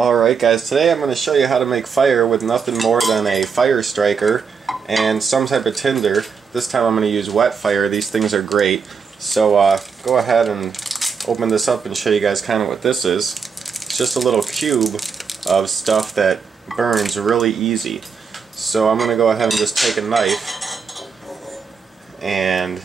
Alright guys, today I'm going to show you how to make fire with nothing more than a fire striker and some type of tinder. This time I'm going to use WetFire. These things are great. So uh, go ahead and open this up and show you guys kind of what this is. It's just a little cube of stuff that burns really easy. So I'm going to go ahead and just take a knife and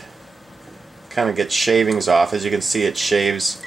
kind of get shavings off. As you can see it shaves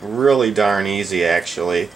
really darn easy actually.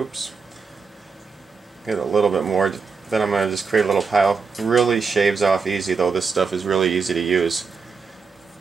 Oops. Get a little bit more. Then I'm going to just create a little pile. Really shaves off easy though. This stuff is really easy to use.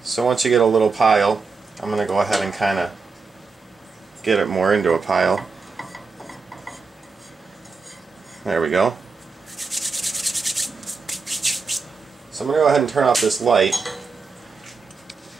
So once you get a little pile, I'm going to go ahead and kind of get it more into a pile. There we go. So I'm going to go ahead and turn off this light.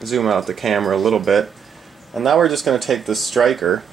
Zoom out the camera a little bit. And now we're just going to take this striker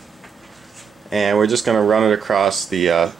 and we're just going to run it across the uh,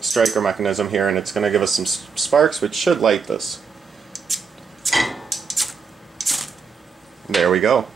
striker mechanism here and it's going to give us some sparks which should light this. There we go.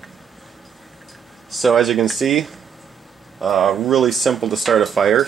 So as you can see, uh, really simple to start a fire.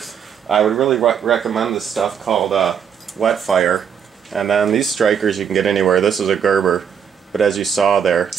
I would really re recommend this stuff called uh, WetFire. And then these strikers you can get anywhere. This is a Gerber, but as you saw there,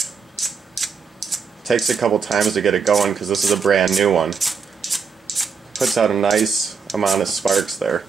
takes a couple times to get it going because this is a brand new one puts out a nice amount of sparks there.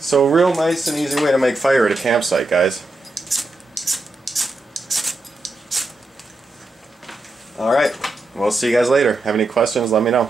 So real nice and easy way to make fire at a campsite, guys. Alright, we'll see you guys later. Have any questions, let me know.